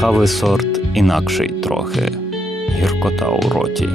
Кави сорт інакший трохи, гіркота у роті.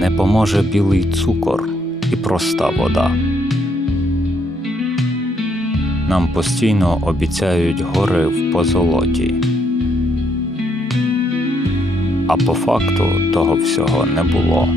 Не поможе білий цукор і проста вода. Нам постійно обіцяють гори в позолоті. А по факту того всього не було,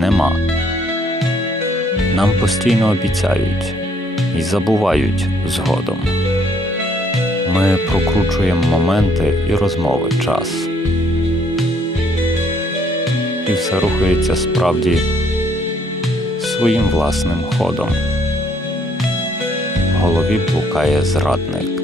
нема. Нам постійно обіцяють і забувають згодом. Ми прокручуємо моменти і розмови час. І все рухається справді своїм власним ходом. В голові блукає зрадник,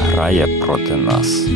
грає проти нас.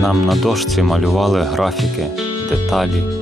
Нам на дошці малювали графіки, деталі.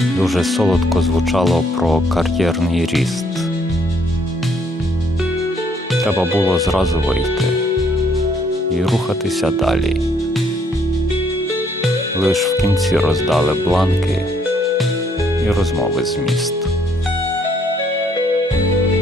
Дуже солодко звучало про кар'єрний ріст. Треба було зразу вийти і рухатися далі. Лиш в кінці роздали бланки і розмови з міст.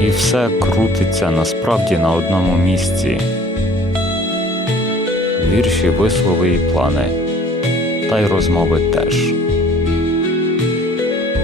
І все крутиться насправді на одному місці. Вірші, вислови і плани, та й розмови теж.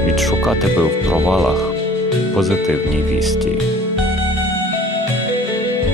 Відшукати би в провалах позитивні вісті.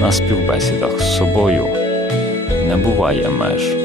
На співбесідах з собою не буває меж.